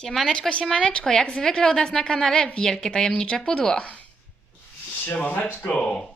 Siemaneczko, siemaneczko, jak zwykle u nas na kanale Wielkie Tajemnicze Pudło. Siemaneczko!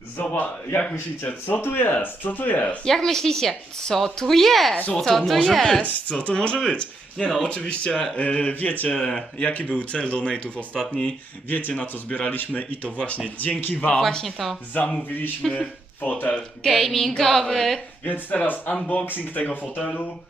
Zobacz, jak myślicie, co tu jest? Co tu jest? Jak myślicie, co tu jest? Co to może być? jest? Co to może być? Nie no, oczywiście y, wiecie, jaki był cel donate'ów ostatni, wiecie na co zbieraliśmy i to właśnie dzięki wam Właśnie to. zamówiliśmy fotel Gamingowy. Więc teraz unboxing tego fotelu.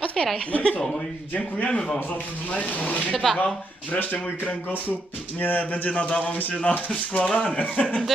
Otwieraj. No i co, no i dziękujemy wam za to donate, bo dzięki wam wreszcie mój kręgosłup nie będzie nadawał się na składanie.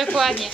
Dokładnie.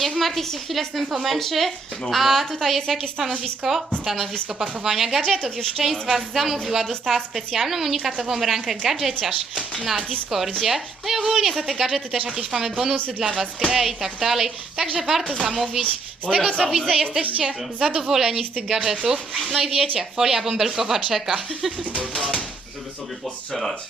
Niech Marty się chwilę z tym pomęczy. Dobra. A tutaj jest jakie stanowisko? Stanowisko pakowania gadżetów. Już część z Was zamówiła, dostała specjalną, unikatową rankę gadżeciarz na Discordzie. No i ogólnie za te gadżety też jakieś mamy bonusy dla Was, grę i tak dalej. Także warto zamówić. Z tego co Polecamy, widzę, jesteście oczywiście. zadowoleni z tych gadżetów. No i wiecie, folia bąbelkowa czeka. Można, żeby sobie postrzelać.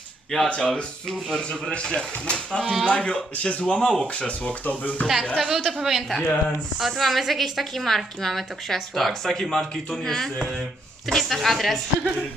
Jacie, ale super, że wreszcie na ostatnim No. live się złamało krzesło, kto był to Tak, wie. to był to pamiętam. Więc... O, tu mamy z jakiejś takiej marki, mamy to krzesło. Tak, z takiej marki to nie jest... Mhm. y, To nie jest nasz adres. jakiś, y,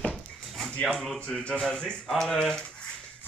Diablo czy Genesis, ale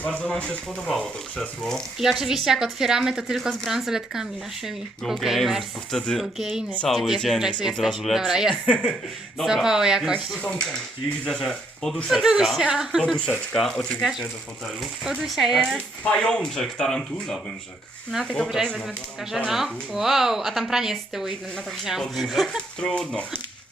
bardzo nam się spodobało to krzesło. I oczywiście jak otwieramy, to tylko z bransoletkami naszymi. Go Gamers, bo wtedy Go Gamers. cały Gdzie dzień jest od razu jesteś. Dobra, lepszy. jest. Dobra, jakoś. więc tu są części. Widzę, że poduszeczka. Podusia. Poduszeczka, oczywiście do fotelu. Podusia Taki jest. pajączek, tarantula bym rzekł. No, tylko Pokaż, poczekaj, no, wezmę pokażę, no. Wow, a tam pranie jest z tyłu i no to wzięłam. Podwózek? Trudno.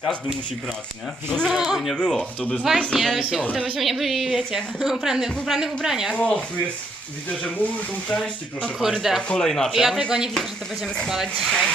Każdy musi brać, nie? Gorzej No. jakby nie było, to by Właśnie, że żebyśmy, nie nie byli, wiecie, ubrany, w ubraniach. O, tu jest, widzę, że multum części, proszę O kurde. Państwa. Kolejna część. Ja tego nie widzę, że to będziemy składać dzisiaj.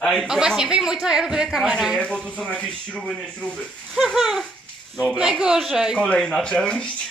Ej, O właśnie, wyjmuj to, ja robię kamerę. Macie, bo tu są jakieś śruby, nie śruby. Dobra. Najgorzej. Kolejna część.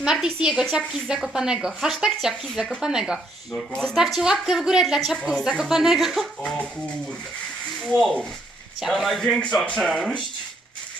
Martis i jego ciapki z Zakopanego. Hashtag ciapki z Zakopanego. Dokładnie. Zostawcie łapkę w górę dla ciapków z Zakopanego. O kurde. Wow. Ta największa część.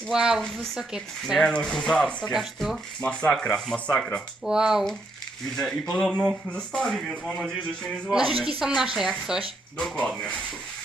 Wow, wysokie to. Nie no, kozackie. Pokaż tu. Masakra, masakra. Wow. Widzę i podobno zostali, więc mam nadzieję, że się nie złamie. Nożyczki są nasze jak coś. Dokładnie.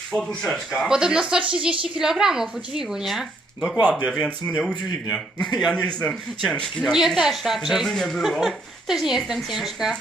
Poduszeczka. Podobno 130 kg udźwigu, nie? Dokładnie, więc mnie udźwignie. Ja nie jestem ciężki jakiś. Nie też raczej. Żeby nie było. Też nie jestem ciężka.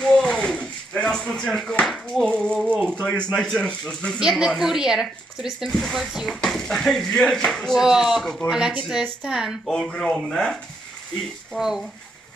Wow! Teraz to ciężko. Wow, wow, wow, to jest najcięższe, zdecydowanie. Biedny kurier, który z tym przychodził. Ej, wielkie to Wow, siedzisko, powiem ale jakie ci. to jest ten. Ogromne. I Wow.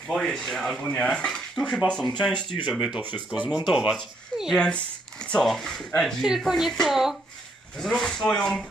boję się, albo nie. Tu chyba są części, żeby to wszystko zmontować. Nie. Więc co? Edgy, Tylko nie to. zrób swoją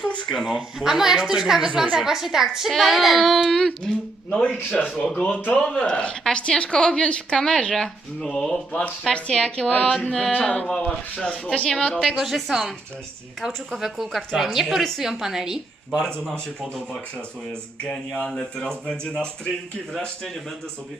sztuczkę, no. bo A moja ja tego sztuczka nie wygląda właśnie tak. 3, 2, 1. No i krzesło gotowe! Aż ciężko objąć w kamerze. No, patrzcie. Patrzcie, jak jakie ładne. Wyczarowała krzesło. Zaczniemy od tego, że są. części. Kauczukowe kółka, które Tak, nie nie? porysują paneli. Bardzo nam się podoba krzesło, jest genialne. Teraz będzie na streamki, wreszcie nie będę sobie.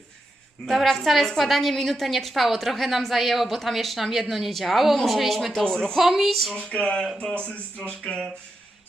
Dobra, męczył wcale składanie minutę nie trwało. Trochę nam zajęło, bo tam jeszcze nam jedno nie działało. No, Musieliśmy to dosyć- uruchomić. Troszkę, dosyć troszkę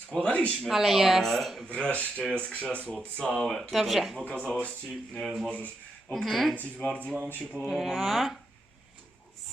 składaliśmy. Ale jest. Wreszcie jest krzesło całe. Tutaj Dobrze. Mhm. W okazałości nie możesz obkręcić, bardzo nam się podoba. Dobra.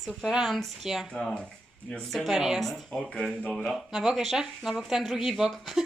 Superanckie. Tak. Jest Super genialne. jest. Okej, dobra. Na bok jeszcze? Na bok ten drugi bok. Tutaj.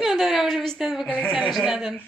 No dobra, może być ten bok, ale chciałam jeszcze na ten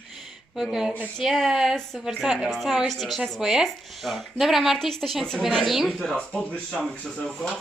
bok No. lecieć. Jest, super. Ca Genialne w całości krzesło. krzesło jest. Tak. Dobra, Martix, to siądź sobie na nim. I teraz podwyższamy krzesełko.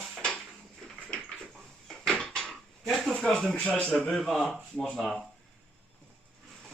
Jak to w każdym krześle bywa, można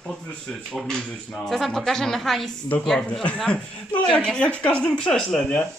podwyższyć, obniżyć na wam pokażę mechanizm, Dokładnie. jak wygląda. No jak, jak w każdym krześle, nie?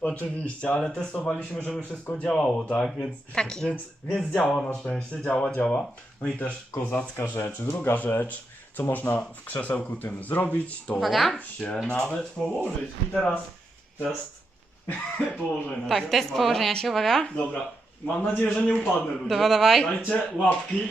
Oczywiście, ale testowaliśmy, żeby wszystko działało, tak? Więc, Taki. więc, więc działa na szczęście, działa, działa. No i też kozacka rzecz. Druga rzecz, co można w krzesełku tym zrobić, to Uwaga. się nawet położyć. I teraz test położenia. Tak, się. test Uwaga. położenia się, uwaga. Dobra, mam nadzieję, że nie upadnę ludzie. Dobra, dawaj. Dajcie łapki.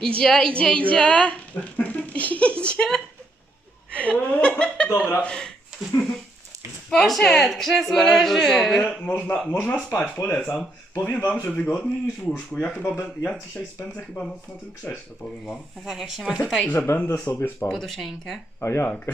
Idzie, idzie, Mogę? idzie. Idzie. O, Dobra. Poszedł, Okej, krzesło leżę leży. Sobie. Można, można spać, polecam. Powiem wam, że wygodniej niż w łóżku. Ja chyba ben, ja dzisiaj spędzę chyba noc na tym krześle, powiem wam. No tak, jak się ma tutaj Że będę sobie spał. poduszeńkę, A jak?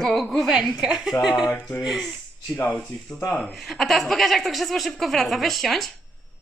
koło główeczkę. tak, to jest chillaucik totalny. A teraz No. pokaż, jak to krzesło szybko wraca. Dobra. Weź siądź.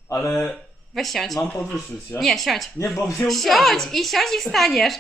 Ale Weź siądź. Mam podwyższyć się? Nie, siądź. Nie, bo mnie Siądź uderzy. i siądź i wstaniesz.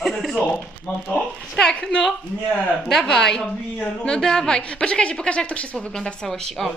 Ale co? Mam to? Tak, no. Nie, bo Dawaj. to zabije ludzi. No dawaj. Poczekajcie, pokażę jak to krzesło wygląda w całości. O,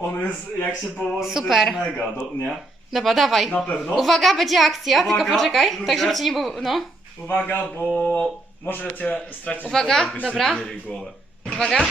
On jest, jak się położy, to Super. jest mega, do, nie? dobra, dawaj. Na pewno. Uwaga, będzie akcja, Uwaga, tylko poczekaj, ludzie. tak żeby ci nie było, no. Uwaga, bo możecie stracić Uwaga, głowę, jakbyście dobra. mieli głowę. Uwaga.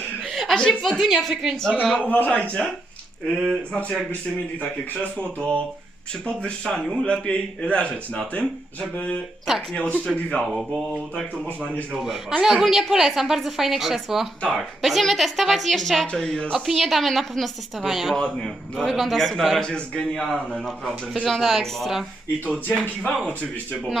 Aż się podunia przekręciła. Dlatego uważajcie. Yy, znaczy, jakbyście mieli takie krzesło, to przy podwyższaniu lepiej leżeć na tym, żeby tak, Tak. nie odszczeliwiało, bo tak to można nieźle oberwać. Ale ogólnie polecam, bardzo fajne krzesło. Tak. Będziemy ale testować tak i jeszcze inaczej jest... Opinię damy na pewno z testowania. Dokładnie. To wygląda Jak super. na razie jest genialne, naprawdę mi Wygląda ekstra. I to dzięki wam oczywiście, bo No.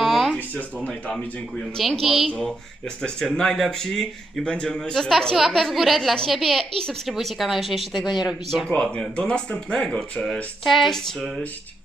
pomogliście z donatami, dziękujemy Dzięki. bardzo. Jesteście najlepsi i będziemy się Zostawcie łapę w górę dla no. siebie i subskrybujcie kanał, jeżeli jeszcze tego nie robicie. Dokładnie. Do następnego. Cześć. Cześć. Cześć. cześć.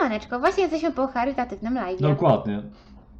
Maneczko, właśnie jesteśmy po charytatywnym live. Dokładnie.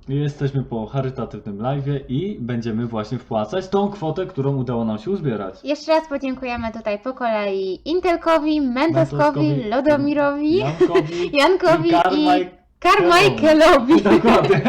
Jesteśmy po charytatywnym live'ie i będziemy właśnie wpłacać tą kwotę, którą udało nam się uzbierać. Jeszcze raz podziękujemy tutaj po kolei Intelkowi, Mentoskowi, Mentoskowi, Lodomirowi, Jankowi Jankowi i Carmike- i Carmichaelowi. Dokładnie.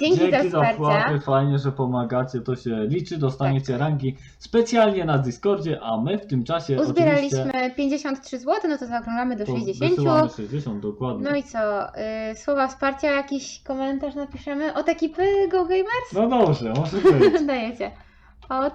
Dzięki za Dzięki za wsparcie. wpłaty, fajnie, że pomagacie, to się liczy, dostaniecie rangi specjalnie na Discordzie, a my w tym czasie oczywiście Uzbieraliśmy 53 zł, no to zaokrąglamy do to 60. wysyłamy 60, dokładnie. No i co? Y, słowa wsparcia, jakiś komentarz napiszemy od ekipy Go Gamers? No dobrze, może być. Dajecie. Od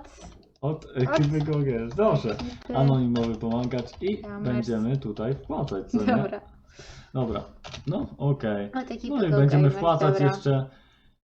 Od ekipy GoGers, dobrze. ekipy... Anonimowy pomagacz i Gamers. będziemy tutaj wpłacać, co nie? Dobra. No okej. Ekipy No i będziemy Gamers, wpłacać dobra. jeszcze.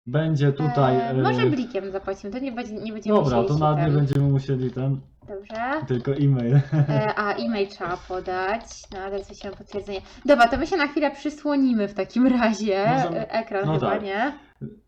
Będzie tutaj. E, e, może blikiem zapłacimy, to nie, będzie, nie będziemy Dobra, musieli to się nawet nie ten- będziemy musieli ten, Dobrze. tylko e-mail. E, a e-mail trzeba podać na adres wyślemy potwierdzenie. Dobra, to my się na chwilę przysłonimy w takim razie. Możemy- E, Ekran no chyba, tak. nie?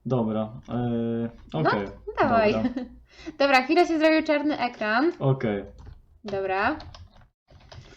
Dobra, e, okej. Dawaj. Dobra, Dobra, chwilę się zrobił czarny ekran. okej. Dobra.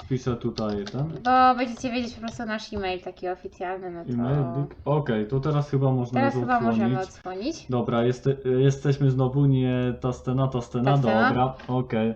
Wpiszę tutaj ten Bo będziecie wiedzieć po prostu nasz e-mail taki oficjalny, no to... e-mail. Okej, to teraz chyba można Teraz już chyba możemy odsłonić. odsłonić. Dobra, jeste, jesteśmy znowu nie ta scena, ta scena, Ta scena? dobra, okej.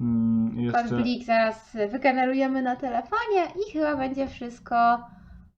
Mm, jeszcze. Podblik zaraz wygenerujemy na telefonie i chyba będzie wszystko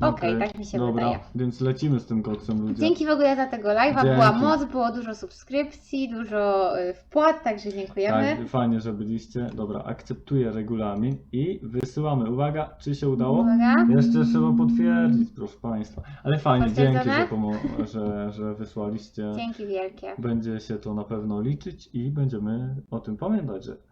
okej, tak mi się Dobra, wydaje. więc lecimy z tym koksem ludzie. Dzięki w ogóle za tego live'a, Dzięki. była moc, było dużo subskrypcji, dużo y, wpłat, także dziękujemy. Tak, fajnie, że byliście. Dobra, akceptuję regulamin i wysyłamy. Uwaga, czy się udało? Uwaga. Jeszcze trzeba potwierdzić, proszę Państwa. Ale fajnie, dzięki, Potwierdzone? że, pomo- że, że wysłaliście. Dzięki wielkie. Będzie się to na pewno liczyć i będziemy o tym pamiętać, że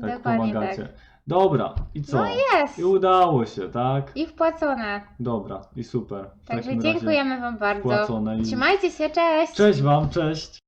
tak Dokładnie pomagacie. tak. Dobra, i co? No jest! I udało się, tak? I wpłacone. Dobra, i super. W Także takim razie dziękujemy Wam bardzo. wpłacone i... Trzymajcie się, cześć! Cześć Wam, cześć!